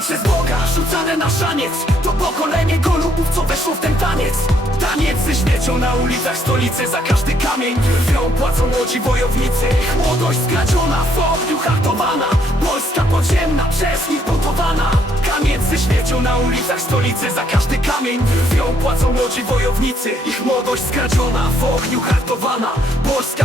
Przez Boga rzucane na szaniec. To pokolenie golubów, co weszło w ten taniec. Taniec ze śmiercią na ulicach stolicy Za każdy kamień krwią płacą młodzi wojownicy. Młodość skradziona, w ogniu hartowana. Polska podziemna, przez nich budowana Kamień ze śmiercią na ulicach stolicy Za każdy kamień krwią płacą młodzi wojownicy. Ich młodość skradziona, w ogniu hartowana. Polska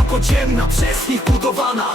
podziemna, przez nich budowana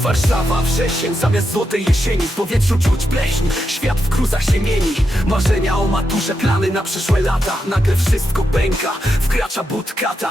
Warszawa, wrzesień, zamiast złotej jesieni W powietrzu czuć pleśń, świat w gruzach się mieni. Marzenia o maturze, plany na przyszłe lata. Nagle wszystko pęka, wkracza budkata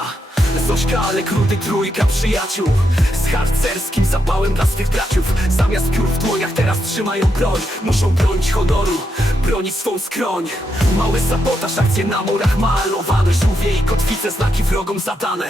Zośka, ale krudy trójka przyjaciół. Z harcerskim zapałem dla swych braciów. Zamiast piór w dłoniach teraz trzymają broń. Muszą bronić honoru, bronić swą skroń. Mały sabotaż, akcje na murach malowane. Żółwie i kotwice, znaki wrogom zadane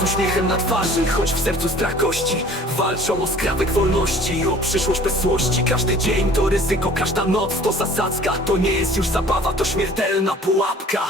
Z uśmiechem na twarzy, choć w sercu strach gości. Walczą o skrawek wolności i o przyszłość bez złości. Każdy dzień to ryzyko, każda noc to zasadzka. To nie jest już zabawa, to śmiertelna pułapka.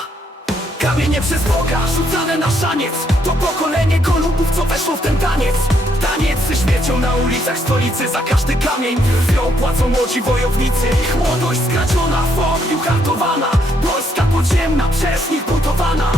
Kamienie przez Boga rzucane na szaniec. To pokolenie golubów, co weszło w ten taniec. Taniec ze śmiercią na ulicach stolicy. Za każdy kamień krwią płacą młodzi wojownicy. Ich młodość skradziona, w ogniu hartowana. Polska podziemna, przez nich budowana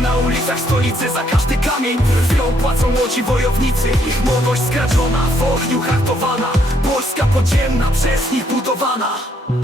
na ulicach stolicy Za każdy kamień krwią płacą młodzi wojownicy. Ich młodość skradziona, w ogniu hartowana Polska podziemna, przez nich budowana.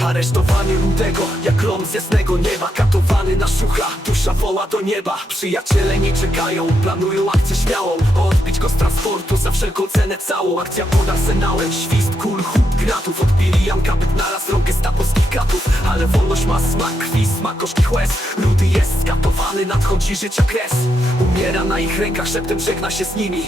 Aresztowany rudego, jak ląd z jasnego nieba Katowany na szucha, dusza woła do nieba. Przyjaciele nie czekają, planują akcję śmiałą. Odbić go z transportu za wszelką cenę całą. Akcja pod arsenałem, świst kul, huk gratów. Odbili Janka Byk naraz rąk gestapowskich katów Ale wolność ma smak krwi, smak gorzkich łez Rudy jest skatowany, nadchodzi życia kres. Umiera na ich rękach, szeptem żegna się z nimi.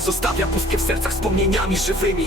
Zostawia pustkę w sercach wspomnieniami żywymi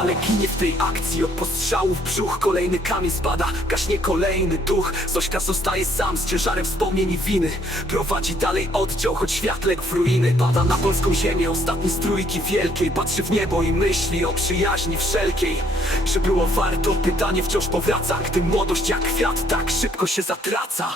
ale ginie w tej akcji. Od postrzału w brzuch Kolejny kamień spada, gaśnie kolejny duch. Zośka zostaje sam z ciężarem wspomnień i winy. Prowadzi dalej oddział, choć świat legł w ruiny. Pada na polską ziemię, ostatni z trójki wielkiej. Patrzy w niebo i myśli o przyjaźni wszelkiej. Czy było warto? Pytanie wciąż powraca Gdy młodość jak kwiat tak szybko się zatraca.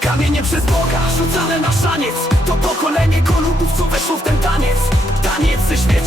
Kamienie przez Boga rzucane na szaniec. To pokolenie golubów, co weszło w ten Taniec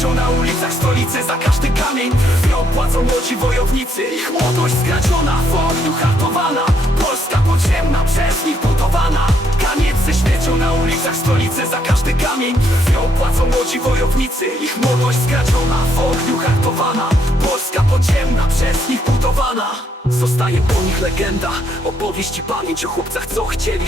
śmiercią na ulicach stolicy Za każdy kamień. Krwią płacą młodzi wojownicy Ich młodość skradziona, w ogniu hartowana Polska podziemna, przez nich budowana. Taniec ze śmiercią na ulicach stolicy Za każdy kamień. Krwią płacą młodzi wojownicy Ich młodość skradziona, w ogniu hartowana Polska podziemna, przez nich budowana Zostaje po nich legenda, opowieść i pamięć o chłopcach, co chcieli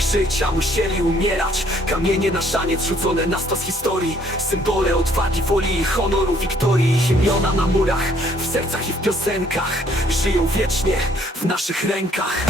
żyć, a musieli umierać. Kamienie na szaniec rzucone na stos historii Symbole odwagi, woli i honoru, wiktorii. Ich imiona na murach, w sercach i w piosenkach Żyją wiecznie w naszych rękach